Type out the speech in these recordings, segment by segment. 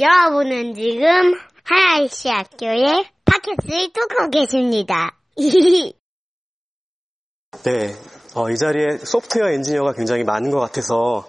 여러분은 지금 하나이시 학교의 팟캐스트를 듣고 계십니다. 네, 어, 이 자리에 소프트웨어 엔지니어가 굉장히 많은 것 같아서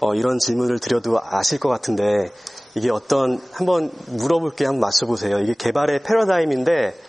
어, 이런 질문을 드려도 아실 것 같은데 이게 어떤 한번 물어볼게 한번 맞춰보세요. 이게 개발의 패러다임인데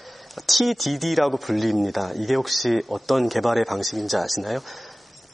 TDD라고 불립니다. 이게 혹시 어떤 개발의 방식인지 아시나요?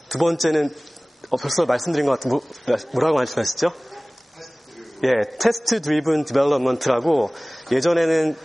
두 번째는 어, 벌써 말씀드린 것 같은 뭐, 뭐라고 말씀하시죠? 예, Test Driven Development라고 예전에는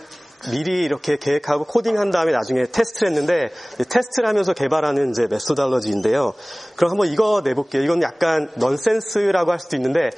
미리 이렇게 계획하고 코딩한 다음에 나중에 테스트를 했는데 테스트를 하면서 개발하는 이제 methodology인데요. 그럼 한번 이거 내볼게요. 이건 약간 넌센스라고 할 수도 있는데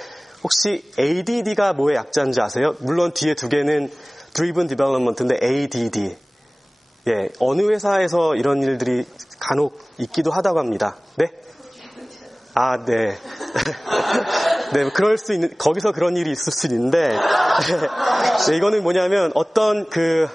혹시 ADD가 뭐의 약자인지 아세요? 물론 뒤에 두 개는 Driven Development인데 ADD. 예, 어느 회사에서 이런 일들이 간혹 있기도 하다고 합니다. 네? 아, 네. 네, 그럴 수 있는, 거기서 그런 일이 있을 수 있는데, 네, 이거는 뭐냐면 어떤 그,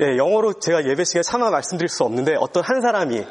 예, 영어로 제가 예배 시간에 차마 말씀드릴 수 없는데 어떤 한 사람이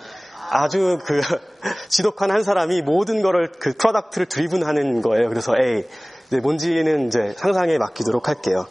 아주 그 지독한 한 사람이 모든 거를 그 product를 driven하는 거예요. 그래서 A. 네, 뭔지는 이제 상상에 맡기도록 할게요.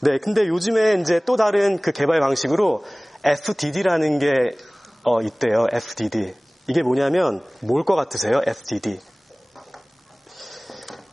네, 근데 요즘에 이제 또 다른 그 개발 방식으로 FDD라는 게 어, 있대요. FDD. 이게 뭐냐면 뭘 것 같으세요? FDD.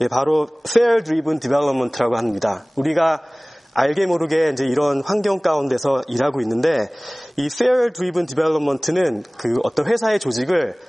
예, 바로 Fair Driven Development라고 합니다. 우리가 알게 모르게 이제 이런 환경 가운데서 일하고 있는데 이 Fair Driven Development는 그 어떤 회사의 조직을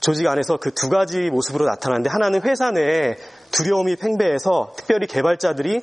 조직 안에서 그 두 가지 모습으로 나타나는데 하나는 회사 내에 두려움이 팽배해서 특별히 개발자들이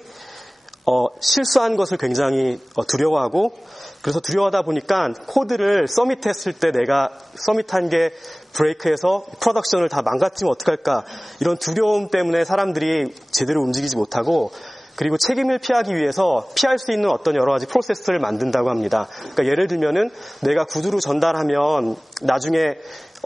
어, 실수한 것을 굉장히 어, 두려워하고 그래서 두려워하다 보니까 코드를 서밋했을 때 내가 서밋한 게 브레이크해서 프로덕션을 다 망가뜨리면 어떡할까 이런 두려움 때문에 사람들이 제대로 움직이지 못하고 그리고 책임을 피하기 위해서 피할 수 있는 어떤 여러 가지 프로세스를 만든다고 합니다. 그러니까 예를 들면은 내가 구두로 전달하면 나중에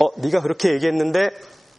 어 네가 그렇게 얘기했는데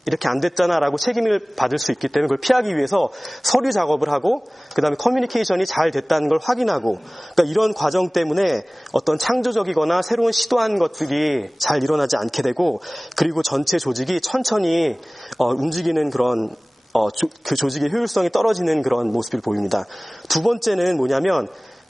이렇게 안 됐잖아라고 책임을 받을 수 있기 때문에 그걸 피하기 위해서 서류 작업을 하고 그다음에 커뮤니케이션이 잘 됐다는 걸 확인하고 그러니까 이런 과정 때문에 어떤 창조적이거나 새로운 시도한 것들이 잘 일어나지 않게 되고 그리고 전체 조직이 천천히 어, 움직이는 그런 어, 조, 그 조직의 효율성이 떨어지는 그런 모습을 보입니다. 두 번째는 뭐냐면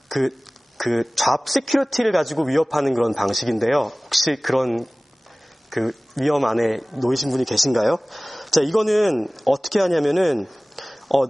그, 그 job security를 가지고 위협하는 그런 방식인데요. 혹시 그런 그 위험 안에 놓이신 분이 계신가요? 자, 이거는 어떻게 하냐면은, 어,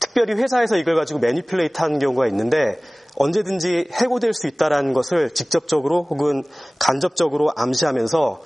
특별히 회사에서 이걸 가지고 매니플레이트 하는 경우가 있는데, 언제든지 해고될 수 있다라는 것을 직접적으로 혹은 간접적으로 암시하면서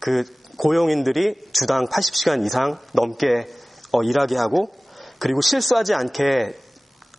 그 고용인들이 주당 80시간 이상 넘게 어, 일하게 하고 그리고 실수하지 않게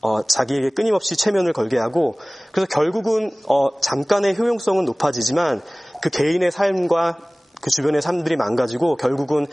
어, 자기에게 끊임없이 체면을 걸게 하고 그래서 결국은 어, 잠깐의 효용성은 높아지지만 그 개인의 삶과 그 주변의 삶들이 망가지고 결국은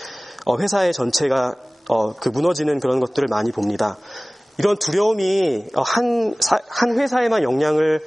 어, 회사의 전체가 어, 그 무너지는 그런 것들을 많이 봅니다. 이런 두려움이 어, 한, 한 회사에만 영향을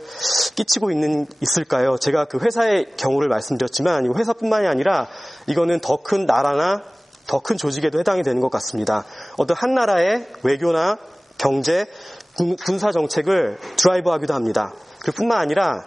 끼치고 있는, 있을까요? 제가 그 회사의 경우를 말씀드렸지만, 이 회사뿐만이 아니라 이거는 더 큰 나라나 더 큰 조직에도 해당이 되는 것 같습니다. 어떤 한 나라의 외교나 경제, 군사 정책을 드라이브 하기도 합니다. 그뿐만 아니라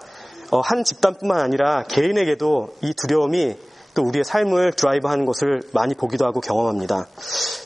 한 집단뿐만 아니라 개인에게도 이 두려움이 또 우리의 삶을 드라이브하는 것을 많이 보기도 하고 경험합니다.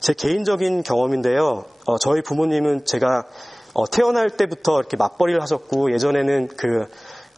제 개인적인 경험인데요. 어, 저희 부모님은 제가 어, 태어날 때부터 이렇게 맞벌이를 하셨고 예전에는 그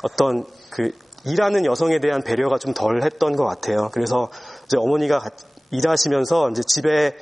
어떤 그 일하는 여성에 대한 배려가 좀 덜 했던 것 같아요. 그래서 이제 어머니가 일하시면서 이제 집에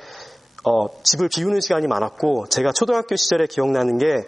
어, 집을 비우는 시간이 많았고 제가 초등학교 시절에 기억나는 게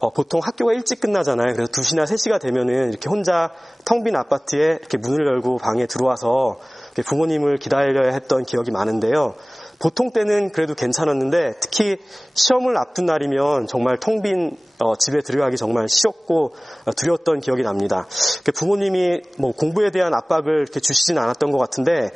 어, 보통 학교가 일찍 끝나잖아요. 그래서 2시나 3시가 되면은 이렇게 혼자 텅 빈 아파트에 이렇게 문을 열고 방에 들어와서 부모님을 기다려야 했던 기억이 많은데요. 보통 때는 그래도 괜찮았는데 특히 시험을 앞둔 날이면 정말 텅빈 어, 집에 들어가기 정말 싫었고 어, 두려웠던 기억이 납니다. 부모님이 뭐 공부에 대한 압박을 이렇게 주시진 않았던 것 같은데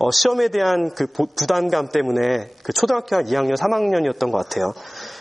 어, 시험에 대한 그 부담감 때문에 그 초등학교 한 2학년, 3학년이었던 것 같아요.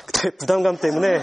그때 부담감 때문에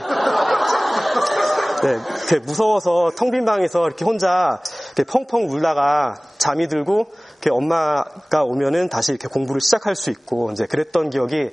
네, 무서워서 텅 빈 방에서 이렇게 혼자 이렇게 펑펑 울다가 잠이 들고 이렇게 엄마가 오면은 다시 이렇게 공부를 시작할 수 있고 이제 그랬던 기억이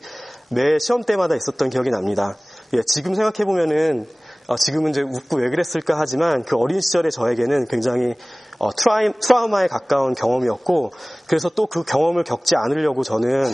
매 시험 때마다 있었던 기억이 납니다. 예, 지금 생각해 보면은 어, 지금은 이제 웃고 왜 그랬을까 하지만 그 어린 시절의 저에게는 굉장히 어, 트라이, 트라우마에 가까운 경험이었고 그래서 또 그 경험을 겪지 않으려고 저는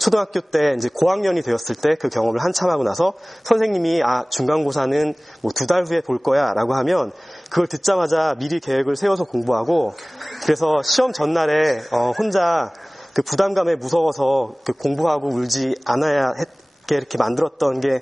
초등학교 때 이제 고학년이 되었을 때 그 경험을 한참 하고 나서 선생님이 아 중간고사는 뭐 두 달 후에 볼 거야라고 하면 그걸 듣자마자 미리 계획을 세워서 공부하고 그래서 시험 전날에 어, 혼자 그 부담감에 무서워서 그 공부하고 울지 않아야 했게 이렇게 만들었던 게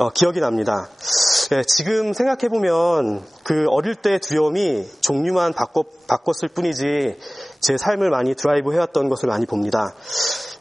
어, 기억이 납니다. 예, 지금 생각해 보면 그 어릴 때 두려움이 종류만 바꿔, 바꿨을 뿐이지 제 삶을 많이 드라이브 해왔던 것을 많이 봅니다.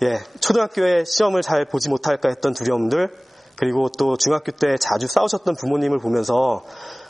예, 초등학교에 시험을 잘 보지 못할까 했던 두려움들, 그리고 또 중학교 때 자주 싸우셨던 부모님을 보면서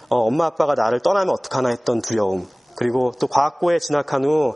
어, 엄마 아빠가 나를 떠나면 어떡하나 했던 두려움, 그리고 또 과학고에 진학한 후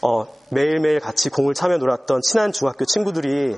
어, 매일매일 같이 공을 차며 놀았던 친한 중학교 친구들이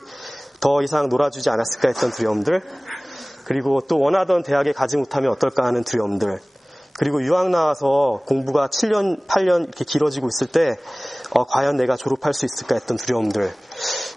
더 이상 놀아주지 않았을까 했던 두려움들, 그리고 또 원하던 대학에 가지 못하면 어떨까 하는 두려움들, 그리고 유학 나와서 공부가 7년, 8년 이렇게 길어지고 있을 때, 어, 과연 내가 졸업할 수 있을까 했던 두려움들,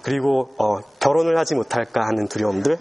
그리고 어, 결혼을 하지 못할까 하는 두려움들,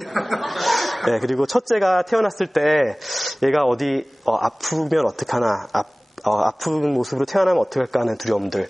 네, 그리고 첫째가 태어났을 때 얘가 어디 어, 아프면 어떡하나, 아, 어, 아픈 모습으로 태어나면 어떡할까 하는 두려움들,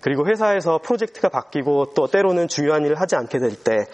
그리고 회사에서 프로젝트가 바뀌고 또 때로는 중요한 일을 하지 않게 될 때,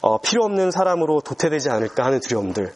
어, 필요 없는 사람으로 도태되지 않을까 하는 두려움들,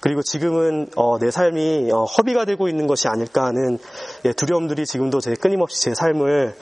그리고 지금은 어, 내 삶이 어, 허비가 되고 있는 것이 아닐까 하는 예, 두려움들이 지금도 제 끊임없이 제 삶을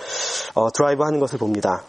어, 드라이브하는 것을 봅니다.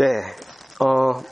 네,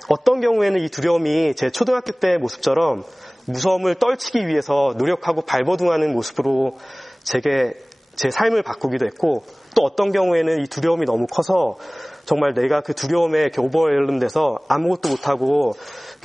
어떤 경우에는 이 두려움이 제 초등학교 때 모습처럼 무서움을 떨치기 위해서 노력하고 발버둥하는 모습으로 제게 제 삶을 바꾸기도 했고 또 어떤 경우에는 이 두려움이 너무 커서 정말 내가 그 두려움에 이렇게 오버웰름돼서 아무것도 못하고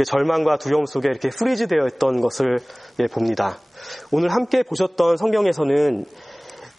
절망과 두려움 속에 이렇게 freeze 되어 있던 것을 예, 봅니다. 오늘 함께 보셨던 성경에서는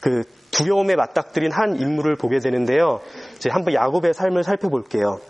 그 두려움에 맞닥뜨린 한 인물을 보게 되는데요. 이제 한번 야곱의 삶을 살펴볼게요.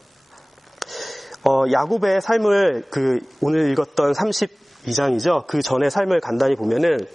어, 야곱의 삶을 그 오늘 읽었던 32장이죠. 그 전의 삶을 간단히 보면은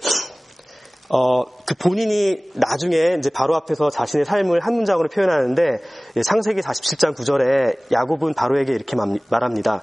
어, 그 본인이 나중에 이제 바로 앞에서 자신의 삶을 한 문장으로 표현하는데 창세기 47장 9절에 야곱은 바로에게 이렇게 말합니다.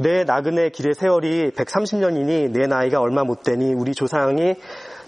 내 나그네 길의 세월이 130년이니 내 나이가 얼마 못 되니 우리 조상이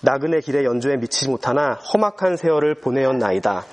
나그네 길의 연주에 미치지 못하나 험악한 세월을 보내었나이다.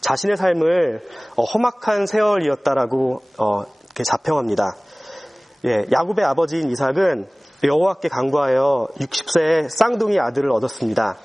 자신의 삶을 어, 험악한 세월이었다라고 어, 이렇게 자평합니다. 예, 야곱의 아버지인 이삭은 여호와께 강구하여 60세에 쌍둥이 아들을 얻었습니다.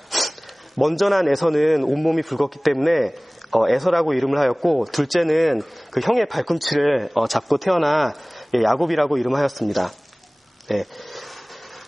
먼저 난 에서는 온몸이 붉었기 때문에 어, 에서라고 이름을 하였고 둘째는 그 형의 발꿈치를 어, 잡고 태어나 예, 야곱이라고 이름하였습니다. 네.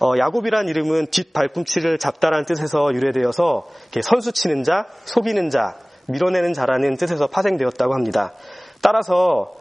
어, 야곱이란 이름은 뒷 발꿈치를 잡다라는 뜻에서 유래되어서 선수 치는 자, 속이는 자, 밀어내는 자라는 뜻에서 파생되었다고 합니다. 따라서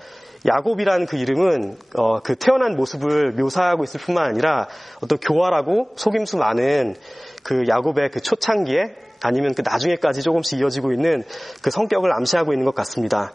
야곱이라는 그 이름은 어, 그 태어난 모습을 묘사하고 있을 뿐만 아니라 어떤 교활하고 속임수 많은 그 야곱의 그 초창기에 아니면 그 나중에까지 조금씩 이어지고 있는 그 성격을 암시하고 있는 것 같습니다.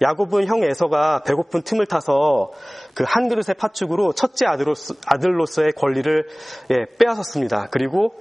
야곱은 형 에서가 배고픈 틈을 타서 그 한 그릇의 팥죽으로 첫째 아들로서, 아들로서의 권리를 예, 빼앗았습니다. 그리고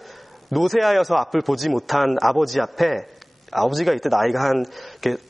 노쇠하여서 앞을 보지 못한 아버지 앞에 아버지가 이때 나이가 한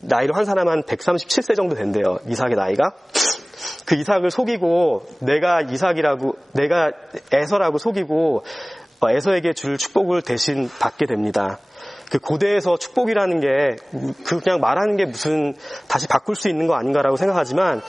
나이로 한 사람 한 137세 정도 된대요. 이삭의 나이가. 그 이삭을 속이고 내가 이삭이라고 내가 에서라고 속이고 어, 에서에게 줄 축복을 대신 받게 됩니다. 그 고대에서 축복이라는 게그 그냥 말하는 게 무슨 다시 바꿀 수 있는 거 아닌가라고 생각하지만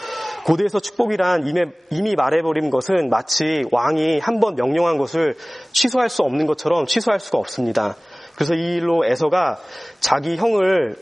고대에서 축복이란 이미, 이미 말해버린 것은 마치 왕이 한 번 명령한 것을 취소할 수 없는 것처럼 취소할 수가 없습니다. 그래서 이 일로 에서가 자기 형을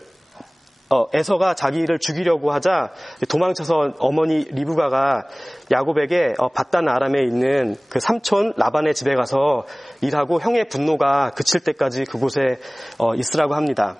어, 에서가 자기를 죽이려고 하자 도망쳐서 어머니 리브가가 야곱에게 어, 바단 아람에 있는 그 삼촌 라반의 집에 가서 일하고 형의 분노가 그칠 때까지 그곳에 어, 있으라고 합니다.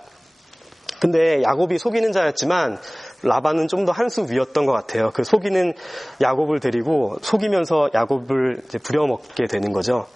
근데 야곱이 속이는 자였지만 라반은 좀 더 한 수 위였던 것 같아요. 그 속이는 야곱을 데리고 속이면서 야곱을 부려먹게 되는 거죠.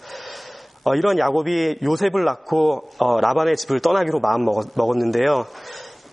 어, 이런 야곱이 요셉을 낳고 어, 라반의 집을 떠나기로 마음 먹었는데요.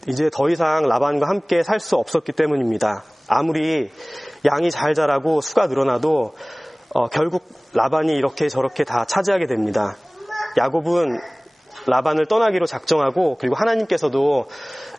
이제 더 이상 라반과 함께 살 수 없었기 때문입니다. 아무리 양이 잘 자라고 수가 늘어나도 어, 결국 라반이 이렇게 저렇게 다 차지하게 됩니다. 야곱은 라반을 떠나기로 작정하고 그리고 하나님께서도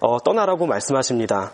어, 떠나라고 말씀하십니다.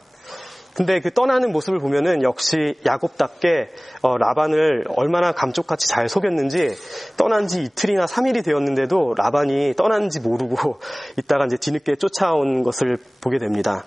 근데 그 떠나는 모습을 보면은 역시 야곱답게 어, 라반을 얼마나 감쪽같이 잘 속였는지 떠난 지 이틀이나 3일이 되었는데도 라반이 떠난지 모르고 있다가 이제 뒤늦게 쫓아온 것을 보게 됩니다.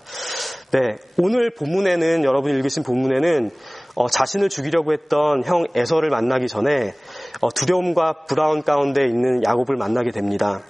네, 오늘 본문에는 여러분이 읽으신 본문에는 어, 자신을 죽이려고 했던 형 에서를 만나기 전에 어, 두려움과 불안 가운데 있는 야곱을 만나게 됩니다.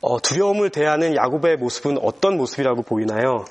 어, 두려움을 대하는 야곱의 모습은 어떤 모습이라고 보이나요?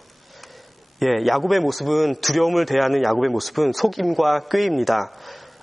예, 야곱의 모습은 두려움을 대하는 야곱의 모습은 속임과 꾀입니다.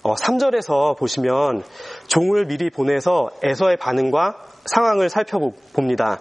어, 3절에서 보시면 종을 미리 보내서 에서의 반응과 상황을 살펴봅니다.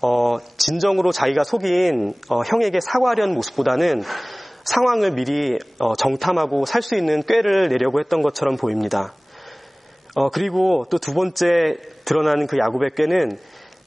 어, 진정으로 자기가 속인 어, 형에게 사과하려는 모습보다는 상황을 미리 어, 정탐하고 살 수 있는 꾀를 내려고 했던 것처럼 보입니다. 어, 그리고 또 두 번째 드러나는 그 야곱의 꾀는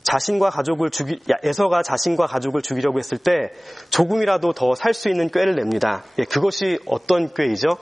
자신과 가족을 죽이, 에서가 자신과 가족을 죽이려고 했을 때 조금이라도 더 살 수 있는 꾀를 냅니다. 예, 그것이 어떤 꾀이죠?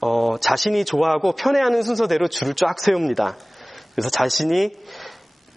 어, 자신이 좋아하고 편애하는 순서대로 줄을 쫙 세웁니다. 그래서 자신이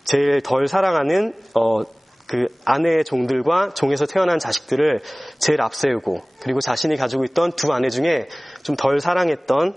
제일 덜 사랑하는 어, 그 아내의 종들과 종에서 태어난 자식들을 제일 앞세우고 그리고 자신이 가지고 있던 두 아내 중에 좀 덜 사랑했던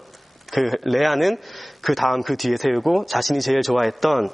그 레아는 그 다음 그 뒤에 세우고 자신이 제일 좋아했던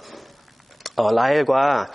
어, 라헬과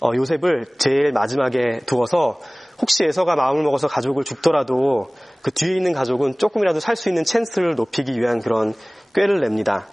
어, 요셉을 제일 마지막에 두어서 혹시 에서가 마음을 먹어서 가족을 죽더라도 그 뒤에 있는 가족은 조금이라도 살 수 있는 찬스를 높이기 위한 그런 꾀를 냅니다.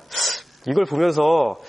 이걸 보면서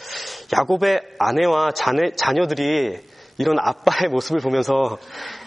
야곱의 아내와 자녀, 자녀들이 이런 아빠의 모습을 보면서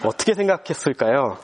어떻게 생각했을까요?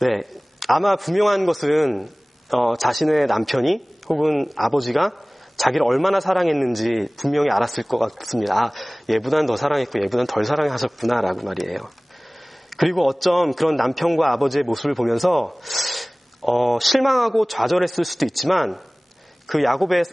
네, 아마 분명한 것은 어, 자신의 남편이 혹은 아버지가 자기를 얼마나 사랑했는지 분명히 알았을 것 같습니다. 아, 얘보다는 더 사랑했고 얘보다는 덜 사랑하셨구나라고 말이에요. 그리고 어쩜 그런 남편과 아버지의 모습을 보면서 어, 실망하고 좌절했을 수도 있지만 그 야곱의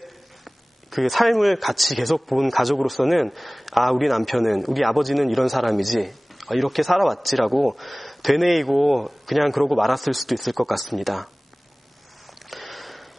그 삶을 같이 계속 본 가족으로서는 아 우리 남편은 우리 아버지는 이런 사람이지 어, 이렇게 살아왔지라고 되뇌이고 그냥 그러고 말았을 수도 있을 것 같습니다.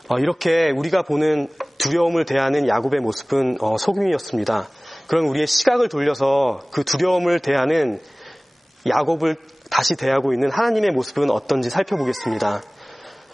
어, 이렇게 우리가 보는 두려움을 대하는 야곱의 모습은 어, 속임이었습니다. 그럼 우리의 시각을 돌려서 그 두려움을 대하는 야곱을 다시 대하고 있는 하나님의 모습은 어떤지 살펴보겠습니다.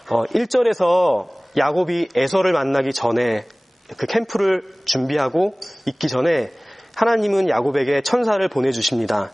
1절에서 야곱이 에서를 만나기 전에 그 캠프를 준비하고 있기 전에 하나님은 야곱에게 천사를 보내주십니다.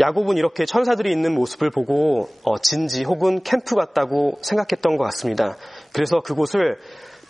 야곱은 이렇게 천사들이 있는 모습을 보고 어, 진지 혹은 캠프 같다고 생각했던 것 같습니다. 그래서 그곳을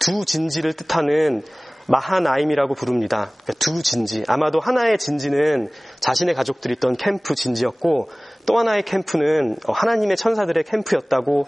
두 진지를 뜻하는 마하나임이라고 부릅니다. 그러니까 두 진지. 아마도 하나의 진지는 자신의 가족들이 있던 캠프 진지였고 또 하나의 캠프는 어, 하나님의 천사들의 캠프였다고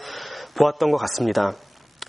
보았던 것 같습니다.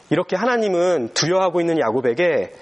이렇게 하나님은 두려워하고 있는 야곱에게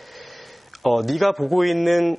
어, 네가 보고 있는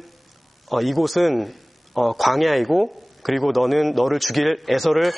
어, 이곳은 어, 광야이고 그리고 너는 너를 죽일 에서를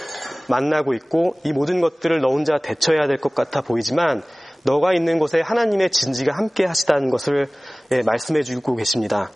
만나고 있고 이 모든 것들을 너 혼자 대처해야 될 것 같아 보이지만 너가 있는 곳에 하나님의 진지가 함께 하시다는 것을 예, 말씀해 주고 계십니다.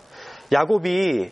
야곱이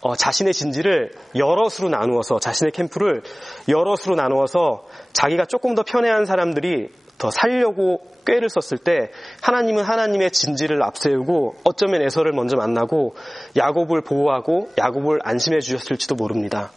어, 자신의 진지를 여럿으로 나누어서 자신의 캠프를 여럿으로 나누어서 자기가 조금 더 편애한 사람들이 더 살려고 꾀를 썼을 때 하나님은 하나님의 진지를 앞세우고 어쩌면 에서를 먼저 만나고 야곱을 보호하고 야곱을 안심해 주셨을지도 모릅니다.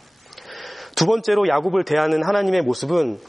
두 번째로 야곱을 대하는 하나님의 모습은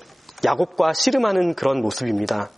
야곱과 씨름하는 그런 모습입니다.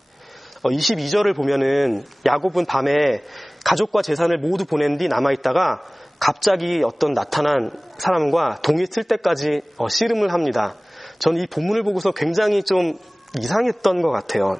22절을 어, 보면은 야곱은 밤에 가족과 재산을 모두 보낸 뒤 남아있다가 갑자기 어떤 나타난 사람과 동이 틀 때까지 어, 씨름을 합니다. 저는 이 본문을 보고서 굉장히 좀 이상했던 것 같아요.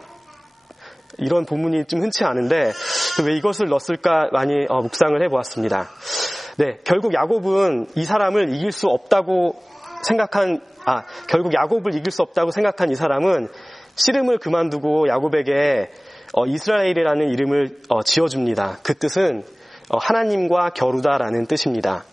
이런 본문이 좀 흔치 않은데 왜 이것을 넣었을까 많이 어, 묵상을 해보았습니다. 네, 결국 야곱은 이 사람을 이길 수 없다고 생각한 아 결국 야곱을 이길 수 없다고 생각한 이 사람은 씨름을 그만두고 야곱에게 어, 이스라엘이라는 이름을 어, 지어줍니다. 그 뜻은 어, 하나님과 겨루다라는 뜻입니다.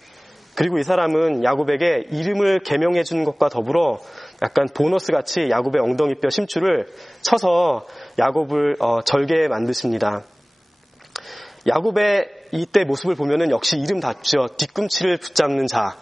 그리고 이 사람은 야곱에게 이름을 개명해 주는 것과 더불어 약간 보너스 같이 야곱의 엉덩이뼈 심줄을 쳐서 야곱을 어, 절개 만드십니다. 야곱의 이때 모습을 보면은 역시 이름답죠. 뒤꿈치를 붙잡는 자.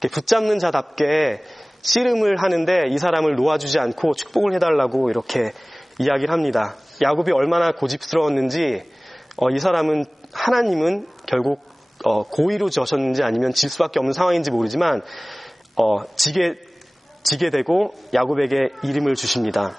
붙잡는 자답게 씨름을 하는데 이 사람을 놓아주지 않고 축복을 해달라고 이렇게 이야기를 합니다. 야곱이 얼마나 고집스러웠는지 어, 이 사람은 하나님은 결국 어, 고의로 저셨는지 아니면 질 수밖에 없는 상황인지 모르지만 어, 지게 지게 되고 야곱에게 이름을 주십니다.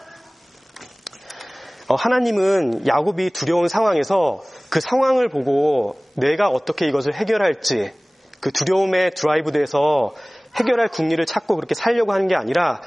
어, 하나님은 야곱이 두려운 상황에서 그 상황을 보고 내가 어떻게 이것을 해결할지 그 두려움의 드라이브돼서 해결할 궁리를 찾고 그렇게 살려고 하는 게 아니라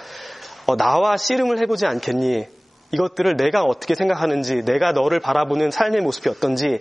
어, 나와 씨름을 해보지 않겠니? 이것들을 내가 어떻게 생각하는지, 내가 너를 바라보는 삶의 모습이 어떤지,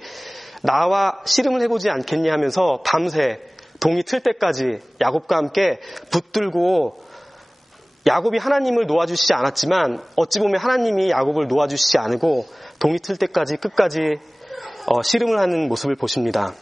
나와 씨름을 해보지 않겠니 하면서 밤새 동이 틀 때까지 야곱과 함께 붙들고 야곱이 하나님을 놓아주시지 않았지만 어찌 보면 하나님이 야곱을 놓아주시지 않고 동이 틀 때까지 끝까지 어, 씨름을 하는 모습을 보십니다.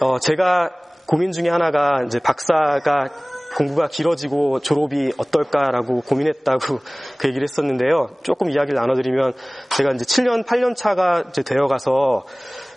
어, 제가 고민 중에 하나가 이제 박사가 공부가 길어지고 졸업이 어떨까라고 고민했다고 그 얘기를 했었는데요. 조금 이야기를 나눠드리면 제가 이제 7년, 8년 차가 이제 되어가서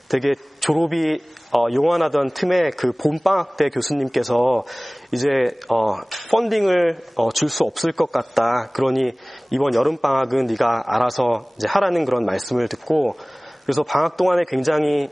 되게 졸업이 어, 용안하던 틈에 그 봄방학 때 교수님께서 이제 어, 펀딩을 어, 줄 수 없을 것 같다. 그러니 이번 여름 방학은 네가 알아서 이제 하라는 그런 말씀을 듣고 그래서 방학 동안에 굉장히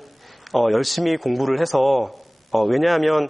어, 열심히 공부를 해서 어, 왜냐하면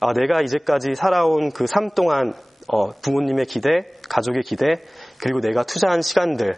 아, 내가 이제까지 살아온 그 삶 동안 어, 부모님의 기대, 가족의 기대, 그리고 내가 투자한 시간들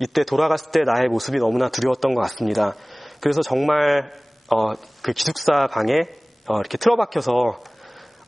이때 돌아갔을 때 나의 모습이 너무나 두려웠던 것 같습니다. 그래서 정말 어, 그 기숙사 방에 어, 이렇게 틀어박혀서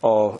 어,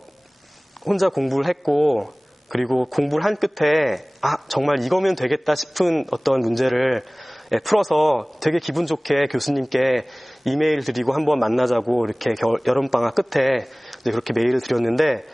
혼자 공부를 했고 그리고 공부를 한 끝에 아 정말 이거면 되겠다 싶은 어떤 문제를 예, 풀어서 되게 기분 좋게 교수님께 이메일 드리고 한번 만나자고 이렇게 여름방학 끝에 그렇게 메일을 드렸는데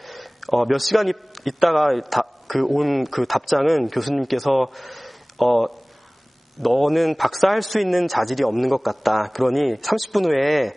어, 몇 시간 있다가 그 온그 그 답장은 교수님께서 어, 너는 박사할 수 있는 자질이 없는 것 같다. 그러니 30분 후에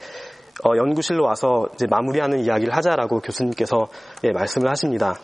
어, 연구실로 와서 이제 마무리하는 이야기를 하자라고 교수님께서 예, 말씀을 하십니다.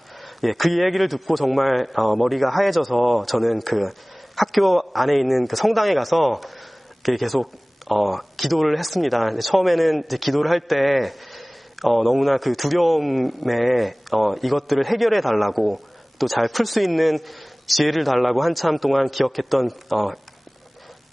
예, 그 이야기를 듣고 정말 어, 머리가 하얘져서 저는 그 학교 안에 있는 그 성당에 가서 계속 어, 기도를 했습니다. 처음에는 기도를 할 때 어, 너무나 그 두려움에 어, 이것들을 해결해 달라고 또 잘 풀 수 있는 지혜를 달라고 한참 동안 기억했던 어,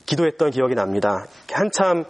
기도했던 기억이 납니다. 한참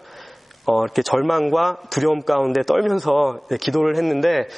어, 이렇게 절망과 두려움 가운데 떨면서 기도를 했는데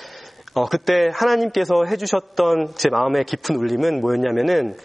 어, 그때 하나님께서 해주셨던 제 마음의 깊은 울림은 뭐였냐면은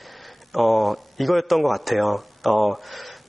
어, 이거였던 것 같아요. 어,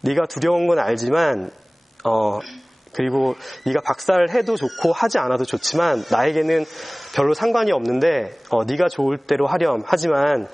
네가 두려운 건 알지만 어, 그리고 네가 박사를 해도 좋고 하지 않아도 좋지만 나에게는 별로 상관이 없는데 어, 네가 좋을 대로 하렴. 하지만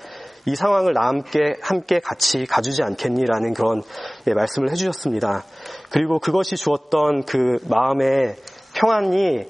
이 상황을 나와 함께 함께 같이 가주지 않겠니라는 그런 예, 말씀을 해주셨습니다. 그리고 그것이 주었던 그 마음의 평안이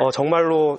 어, 정말로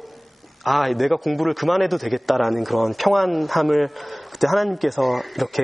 아 내가 공부를 그만해도 되겠다라는 그런 평안함을 그때 하나님께서 이렇게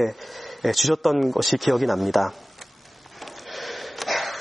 예, 주셨던 것이 기억이 납니다.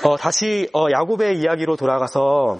어, 다시 어, 야곱의 이야기로 돌아가서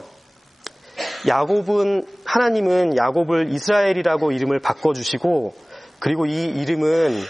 야곱은 하나님은 야곱을 이스라엘이라고 이름을 바꿔주시고 그리고 이 이름은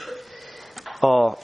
어,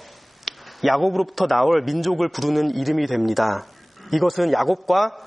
야곱으로부터 나올 민족을 부르는 이름이 됩니다. 이것은 야곱과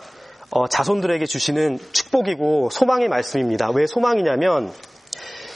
어, 자손들에게 주시는 축복이고 소망의 말씀입니다. 왜 소망이냐면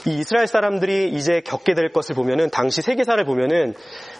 이 이스라엘 사람들이 이제 겪게 될 것을 보면은 당시 세계사를 보면은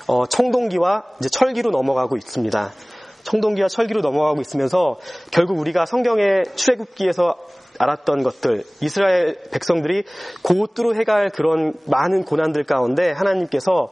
어, 청동기와 이제 철기로 넘어가고 있습니다. 청동기와 철기로 넘어가고 있으면서 결국 우리가 성경의 출애굽기에서 알았던 것들, 이스라엘 백성들이 고뚜루 해갈 그런 많은 고난들 가운데 하나님께서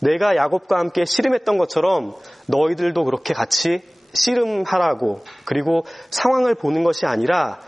내가 야곱과 함께 씨름했던 것처럼 너희들도 그렇게 같이 씨름하라고 그리고 상황을 보는 것이 아니라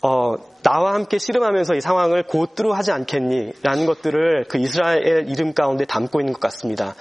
어, 나와 함께 씨름하면서 이 상황을 고뚜루 하지 않겠니? 라는 것들을 그 이스라엘 이름 가운데 담고 있는 것 같습니다.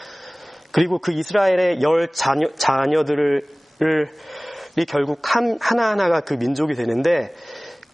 그리고 그 이스라엘의 열 자녀, 자녀들을 이 결국 한, 하나하나가 그 민족이 되는데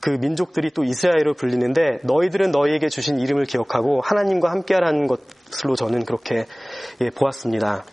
그 민족들이 또 이스라엘로 불리는데 너희들은 너희에게 주신 이름을 기억하고 하나님과 함께하라는 것으로 저는 그렇게 예, 보았습니다.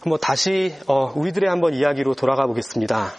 한번 다시 어, 우리들의 한번 이야기로 돌아가 보겠습니다.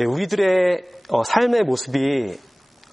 예, 우리들의 어, 삶의 모습이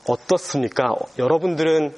어떻습니까? 여러분들은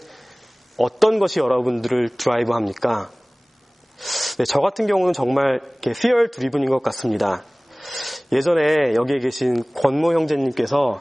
어떤 것이 여러분들을 드라이브 합니까? 네, 저 같은 경우는 정말 fear driven인 것 같습니다. 예전에 여기에 계신 권모 형제님께서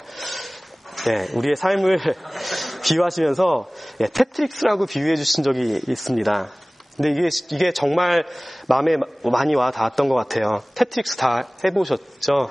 네, 우리의 삶을 비유하시면서 네, Tetris라고 비유해 주신 적이 있습니다. 근데 이게, 이게 정말 마음에 많이 와 닿았던 것 같아요. Tetris 다 해보셨죠?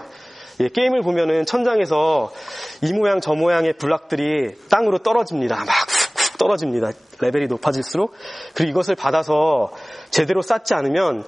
예, 게임을 보면은 천장에서 이 모양 저 모양의 블락들이 땅으로 떨어집니다. 막 훅훅 떨어집니다. 레벨이 높아질수록. 그리고 이것을 받아서 제대로 쌓지 않으면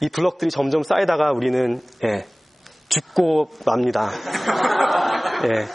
이 블럭들이 점점 쌓이다가 우리는 예, 죽고 맙니다. 예.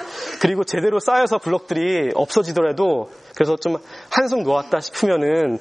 그리고 제대로 쌓여서 블럭들이 없어지더라도 그래서 좀 한숨 놓았다 싶으면은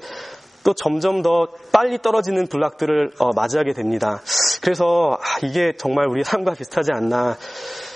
또 점점 더 빨리 떨어지는 블락들을 어, 맞이하게 됩니다. 그래서 아, 이게 정말 우리 삶과 비슷하지 않나.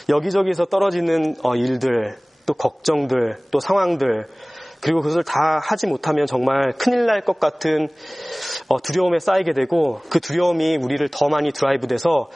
여기저기서 떨어지는 어, 일들, 또 걱정들, 또 상황들, 그리고 그것을 다 하지 못하면 정말 큰일 날 것 같은 어, 두려움에 쌓이게 되고 그 두려움이 우리를 더 많이 드라이브 돼서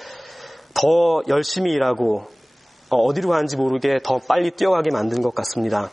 더 열심히 일하고 어, 어디로 가는지 모르게 더 빨리 뛰어가게 만든 것 같습니다.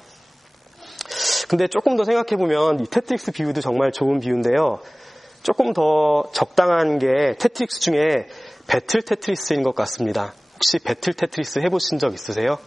근데 조금 더 생각해보면 이 Tetris 비유도 정말 좋은 비유인데요. 조금 더 적당한 게 Tetris 중에 battle Tetris인 것 같습니다. 혹시 battle Tetris 해보신 적 있으세요?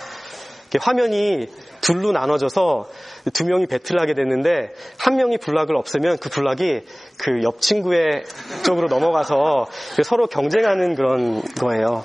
화면이 둘로 나눠져서 두 명이 battle을 하게 됐는데 한 명이 block을 없애면 그 block이 그 옆 친구의 쪽으로 넘어가서 서로 경쟁하는 그런 거예요.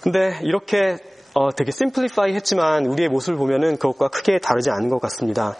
근데 이렇게 어, 되게 simplify 했지만 우리의 모습을 보면은 그것과 크게 다르지 않은 것 같습니다.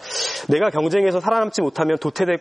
내가 경쟁에서 살아남지 못하면 도태되,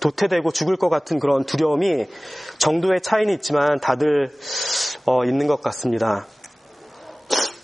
도태되고 죽을 것 같은 그런 두려움이 정도의 차이는 있지만 다들 어, 있는 것 같습니다.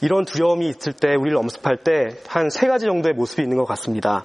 이런 두려움이 있을 때 우리를 엄습할 때 한 세 가지 정도의 모습이 있는 것 같습니다.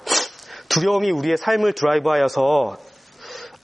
두려움이 우리의 삶을 드라이브하여서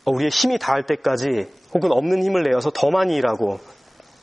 우리의 힘이 닿을 때까지 혹은 없는 힘을 내어서 더 많이 일하고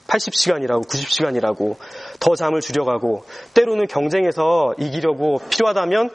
80시간이라고 90시간이라고 더 잠을 줄여가고 때로는 경쟁에서 이기려고 필요하다면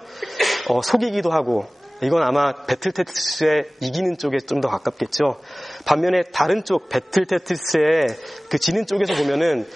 어, 속이기도 하고 이건 아마 배틀 테트스의 이기는 쪽에 좀 더 가깝겠죠. 반면에 다른 쪽 배틀 테트스의 그 지는 쪽에서 보면은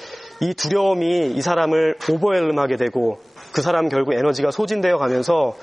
이 두려움이 이 사람을 오버웰름하게 되고 그 사람 결국 에너지가 소진되어 가면서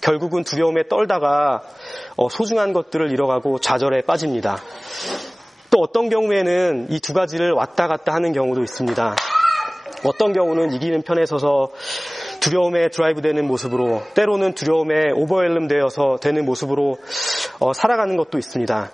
결국은 두려움에 떨다가 어, 소중한 것들을 잃어가고 좌절에 빠집니다. 또 어떤 경우에는 이 두 가지를 왔다 갔다 하는 경우도 있습니다. 어떤 경우는 이기는 편에 서서 두려움에 드라이브 되는 모습으로 때로는 두려움에 오버웰름 되어서 되는 모습으로 어, 살아가는 것도 있습니다.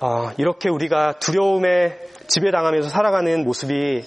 어, 이렇게 우리가 두려움에 지배당하면서 살아가는 모습이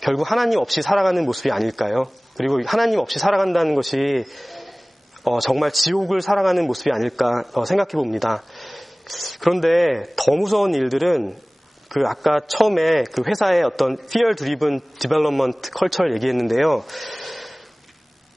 결국 하나님 없이 살아가는 모습이 아닐까요? 그리고 하나님 없이 살아간다는 것이 어, 정말 지옥을 살아가는 모습이 아닐까 어, 생각해 봅니다. 그런데 더 무서운 일들은 그 아까 처음에 그 회사의 어떤 fear driven development 컬처를 얘기했는데요.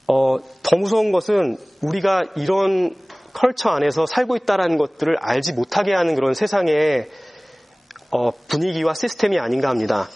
어, 더 무서운 것은 우리가 이런 컬처 안에서 살고 있다라는 것들을 알지 못하게 하는 그런 세상의 어, 분위기와 시스템이 아닌가 합니다.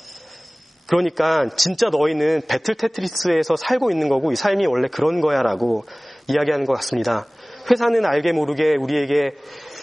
그러니까 진짜 너희는 배틀 테트리스에서 살고 있는 거고 이 삶이 원래 그런 거야라고 이야기하는 것 같습니다. 회사는 알게 모르게 우리에게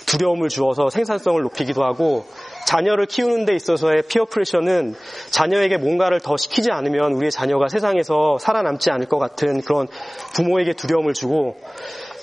두려움을 주어서 생산성을 높이기도 하고 자녀를 키우는 데 있어서의 피어 프레셔는 자녀에게 뭔가를 더 시키지 않으면 우리의 자녀가 세상에서 살아남지 않을 것 같은 그런 부모에게 두려움을 주고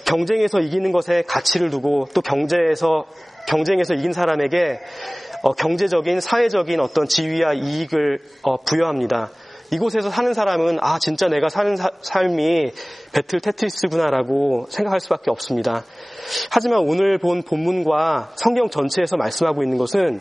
경쟁에서 이기는 것에 가치를 두고 또 경제에서 경쟁에서 이긴 사람에게 어, 경제적인 사회적인 어떤 지위와 이익을 어, 부여합니다. 이곳에서 사는 사람은 아 진짜 내가 사는 사, 삶이 배틀 테트리스구나라고 생각할 수밖에 없습니다. 하지만 오늘 본 본문과 성경 전체에서 말씀하고 있는 것은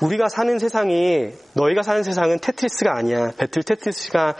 우리가 사는 세상이 너희가 사는 세상은 테트리스가 아니야. 배틀 테트리스가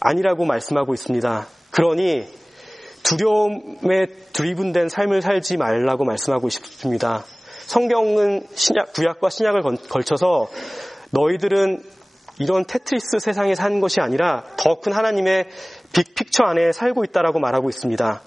아니라고 말씀하고 있습니다. 그러니 두려움에 드리븐된 삶을 살지 말라고 말씀하고 싶습니다. 성경은 신약, 구약과 신약을 걸쳐서 너희들은 이런 테트리스 세상에 사는 것이 아니라 더 큰 하나님의 빅픽처 안에 살고 있다라고 말하고 있습니다.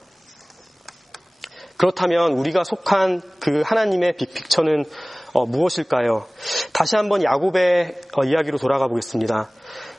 그렇다면 우리가 속한 그 하나님의 빅픽처는 어, 무엇일까요? 다시 한번 야곱의 어, 이야기로 돌아가 보겠습니다.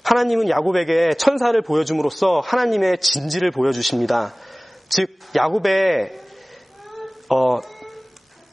하나님은 야곱에게 천사를 보여줌으로써 하나님의 진지를 보여주십니다. 즉 야곱의 어,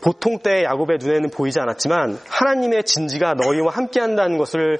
보통 때 야곱의 눈에는 보이지 않았지만 하나님의 진지가 너희와 함께한다는 것을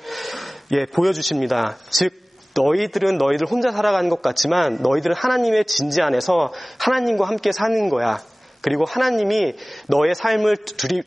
예, 보여주십니다. 즉 너희들은 너희들 혼자 살아가는 것 같지만 너희들은 하나님의 진지 안에서 하나님과 함께 사는 거야. 그리고 하나님이 너의 삶을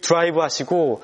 드라이브 하시고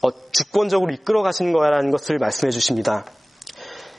어, 주권적으로 이끌어 가시는 거야라는 것을 말씀해 주십니다.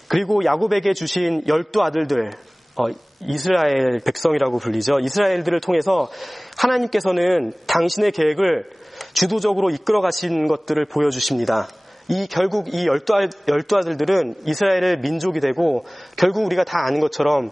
그리고 야곱에게 주신 열두 아들들, 어, 이스라엘 백성이라고 불리죠. 이스라엘들을 통해서 하나님께서는 당신의 계획을 주도적으로 이끌어 가신 것들을 보여주십니다. 이 결국 이 열두, 열두 아들들은 이스라엘의 민족이 되고 결국 우리가 다 아는 것처럼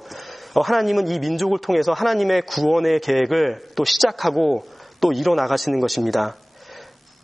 어, 하나님은 이 민족을 통해서 하나님의 구원의 계획을 또 시작하고 또 이뤄 나가시는 것입니다.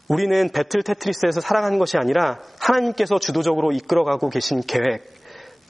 우리는 배틀 테트리스에서 살아가는 것이 아니라 하나님께서 주도적으로 이끌어가고 계신 계획,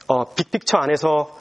어, 빅픽처 안에서 어,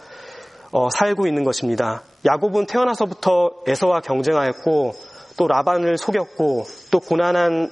살고 있는 것입니다. 야곱은 태어나서부터 에서와 경쟁하였고 또 라반을 속였고 또 고난한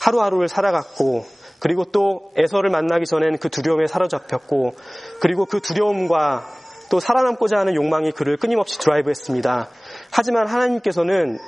하루하루를 살아갔고 그리고 또 에서를 만나기 전엔 그 두려움에 사로잡혔고 그리고 그 두려움과 또 살아남고자 하는 욕망이 그를 끊임없이 드라이브했습니다. 하지만 하나님께서는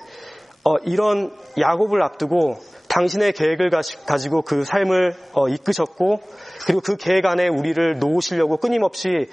어, 이런 야곱을 앞두고 당신의 계획을 가지고 그 삶을 어, 이끄셨고 그리고 그 계획 안에 우리를 놓으시려고 끊임없이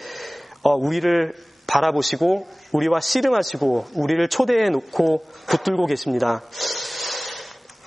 어, 우리를 바라보시고 우리와 씨름하시고 우리를 초대해 놓고 붙들고 계십니다.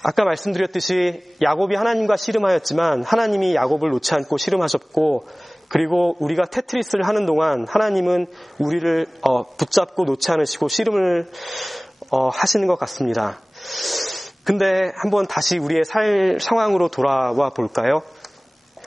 아까 말씀드렸듯이 야곱이 하나님과 씨름하였지만 하나님이 야곱을 놓지 않고 씨름하셨고 그리고 우리가 테트리스를 하는 동안 하나님은 우리를 어, 붙잡고 놓지 않으시고 씨름을 어, 하시는 것 같습니다. 근데 한번 다시 우리의 살 상황으로 돌아와 볼까요?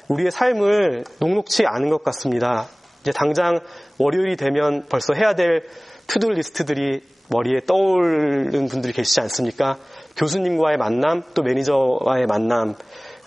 우리의 삶을 녹록치 않은 것 같습니다. 이제 당장 월요일이 되면 벌써 해야 될 투두 리스트들이 머리에 떠오르는 분들이 계시지 않습니까? 교수님과의 만남, 또 매니저와의 만남,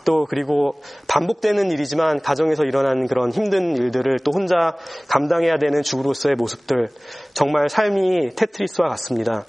또 그리고 반복되는 일이지만 가정에서 일어나는 그런 힘든 일들을 또 혼자 감당해야 되는 주부로서의 모습들 정말 삶이 테트리스와 같습니다.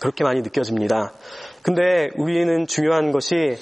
그렇게 많이 느껴집니다. 근데 우리는 중요한 것이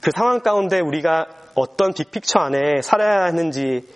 그 상황 가운데 우리가 어떤 빅픽처 안에 살아야 하는지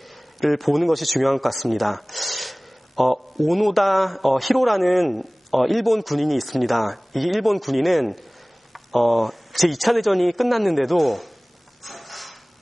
를 보는 것이 중요한 것 같습니다. 어, 오노다 어, 히로라는 어, 일본 군인이 있습니다. 이 일본 군인은 어, 제2차 대전이 끝났는데도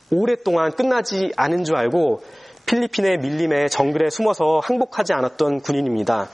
오랫동안 끝나지 않은 줄 알고 필리핀의 밀림의 정글에 숨어서 항복하지 않았던 군인입니다.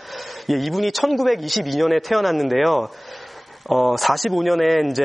예, 이분이 1922년에 태어났는데요. 어, 45년에 이제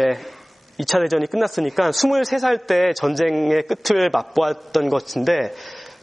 2차 대전이 끝났으니까 23살 때 전쟁의 끝을 맛보았던 것인데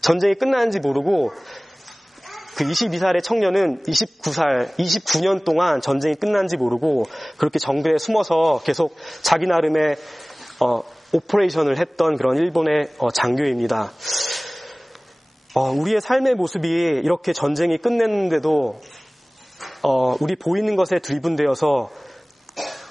전쟁이 끝나는지 모르고 그 22살의 청년은 29살, 29년 동안 전쟁이 끝난지 모르고 그렇게 정글에 숨어서 계속 자기 나름의 어, operation을 했던 그런 일본의 어, 장교입니다. 어, 우리의 삶의 모습이 이렇게 전쟁이 끝냈는데도 어, 우리 보이는 것에 driven되어서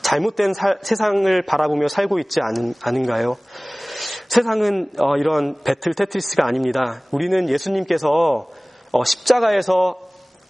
잘못된 사, 세상을 바라보며 살고 있지 않은, 않은가요? 세상은 어, 이런 battle Tetris가 아닙니다. 우리는 예수님께서 어, 십자가에서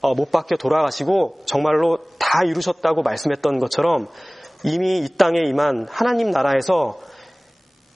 어, 못 박혀 돌아가시고 정말로 다 이루셨다고 말씀했던 것처럼 이미 이 땅에 임한 하나님 나라에서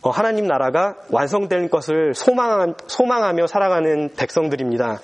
어, 하나님 나라가 완성된 것을 소망, 소망하며 살아가는 백성들입니다.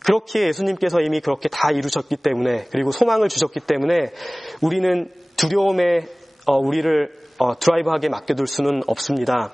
그렇게 예수님께서 이미 그렇게 다 이루셨기 때문에 그리고 소망을 주셨기 때문에 우리는 두려움에 어, 우리를 어, 드라이브하게 맡겨둘 수는 없습니다.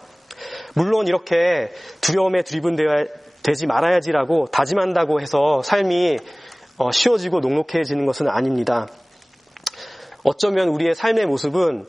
물론 이렇게 두려움에 드리븐되어 되지 말아야지라고 다짐한다고 해서 삶이 어, 쉬워지고 녹록해지는 것은 아닙니다. 어쩌면 우리의 삶의 모습은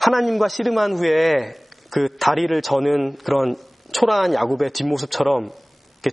하나님과 씨름한 후에 그 다리를 저는 그런 초라한 야곱의 뒷모습처럼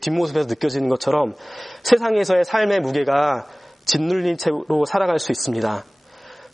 뒷모습에서 느껴지는 것처럼 세상에서의 삶의 무게가 짓눌린 채로 살아갈 수 있습니다.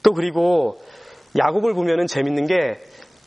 또 그리고 야곱을 보면은 재밌는 게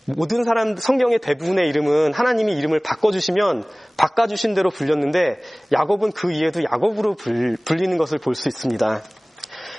모든 사람 성경의 대부분의 이름은 하나님이 이름을 바꿔주시면 바꿔주신 대로 불렸는데 야곱은 그 이에도 야곱으로 불, 리는 것을 볼 수 있습니다.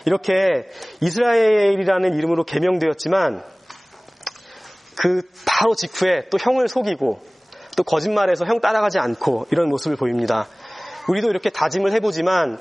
이렇게 이스라엘이라는 이름으로 개명되었지만 그 바로 직후에 또 형을 속이고 또 거짓말해서 형 따라가지 않고 이런 모습을 보입니다. 우리도 이렇게 다짐을 해보지만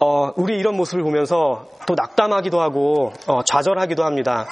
어, 우리 이런 모습을 보면서 또 낙담하기도 하고 어, 좌절하기도 합니다.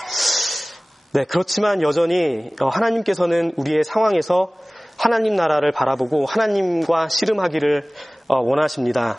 네, 그렇지만 여전히 어, 하나님께서는 우리의 상황에서 하나님 나라를 바라보고 하나님과 씨름하기를 어, 원하십니다.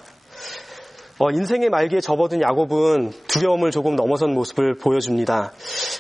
어, 인생의 말기에 접어든 야곱은 두려움을 조금 넘어선 모습을 보여줍니다.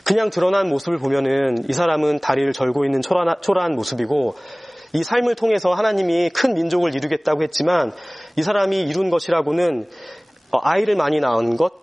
그냥 드러난 모습을 보면은 이 사람은 다리를 절고 있는 초라한, 모습이고 이 삶을 통해서 하나님이 큰 민족을 이루겠다고 했지만 이 사람이 이룬 것이라고는 아이를 많이 낳은 것,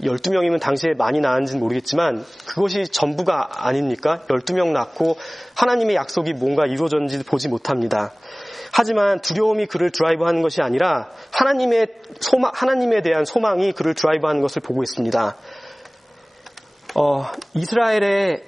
12명이면 당시에 많이 낳았는지는 모르겠지만 그것이 전부가 아닙니까? 12명 낳고 하나님의 약속이 뭔가 이루어졌는지 보지 못합니다. 하지만 두려움이 그를 드라이브하는 것이 아니라 하나님의 소망, 하나님에 대한 소망이 그를 드라이브하는 것을 보고 있습니다. 어, 이스라엘의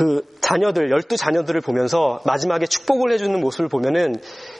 그 자녀들, 열두 자녀들을 보면서 마지막에 축복을 해주는 모습을 보면은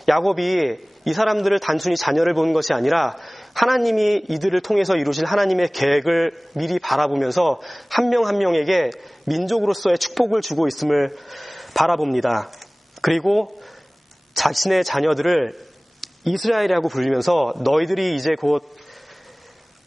야곱이 이 사람들을 단순히 자녀를 보는 것이 아니라 하나님이 이들을 통해서 이루실 하나님의 계획을 미리 바라보면서 한 명한 한 명에게 민족으로서의 축복을 주고 있음을 바라봅니다. 그리고 자신의 자녀들을 이스라엘이라고 불리면서 너희들이 이제 곧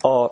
어,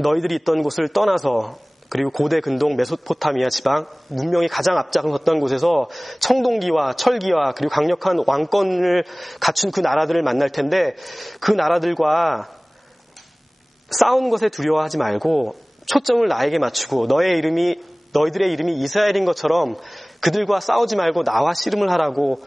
너희들이 있던 곳을 떠나서 그리고 고대 근동 메소포타미아 지방 문명이 가장 앞장을 섰던 곳에서 청동기와 철기와 그리고 강력한 왕권을 갖춘 그 나라들을 만날 텐데 그 나라들과 싸우는 것에 두려워하지 말고 초점을 나에게 맞추고 너의 이름이 너희들의 이름이 이스라엘인 것처럼 그들과 싸우지 말고 나와 씨름을 하라고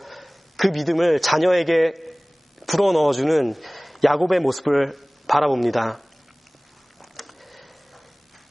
그 믿음을 자녀에게 불어 넣어주는 야곱의 모습을 바라봅니다.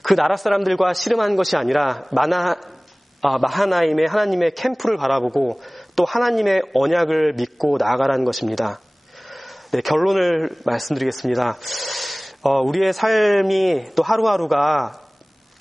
그 나라 사람들과 씨름한 것이 아니라 마나, 아, 마하나임의 하나님의 캠프를 바라보고 또 하나님의 언약을 믿고 나아가라는 것입니다. 네, 결론을 말씀드리겠습니다. 어, 우리의 삶이 또 하루하루가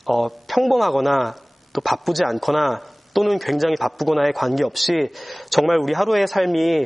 어, 평범하거나 또 바쁘지 않거나 또는 굉장히 바쁘거나에 관계없이 정말 우리 하루의 삶이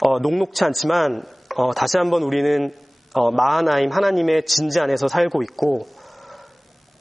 어, 녹록치 않지만 어, 다시 한번 우리는 어, 마하나임 하나님의 진지 안에서 살고 있고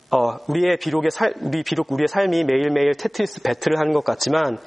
어, 우리의 비록의 살, 우리 비록 우리의 삶이 매일매일 테트리스 배틀을 하는 것 같지만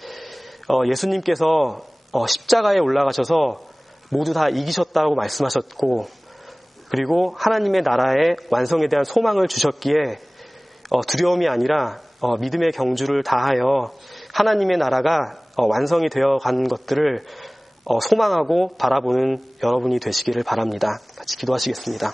어, 예수님께서 어, 십자가에 올라가셔서 모두 다 이기셨다고 말씀하셨고 그리고 하나님의 나라의 완성에 대한 소망을 주셨기에 어, 두려움이 아니라 어, 믿음의 경주를 다하여 하나님의 나라가 어, 완성이 되어 간 것들을 소망하고 바라보는 여러분이 되시기를 바랍니다. 같이 기도하시겠습니다.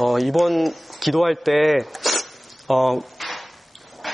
어, 이번 기도할 때 어,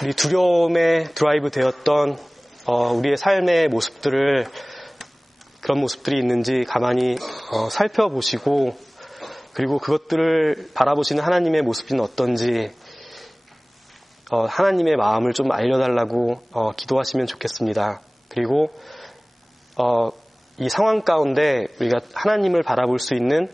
우리 두려움에 드라이브 되었던 어, 우리의 삶의 모습들을 그런 모습들이 있는지 가만히 어, 살펴보시고 그리고 그것들을 바라보시는 하나님의 모습은 어떤지 어, 하나님의 마음을 좀 알려달라고 어, 기도하시면 좋겠습니다. 그리고 이 상황 가운데 우리가 하나님을 바라볼 수 있는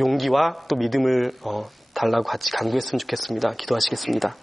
용기와 또 믿음을 어, 달라고 같이 강구했으면 좋겠습니다. 기도하시겠습니다.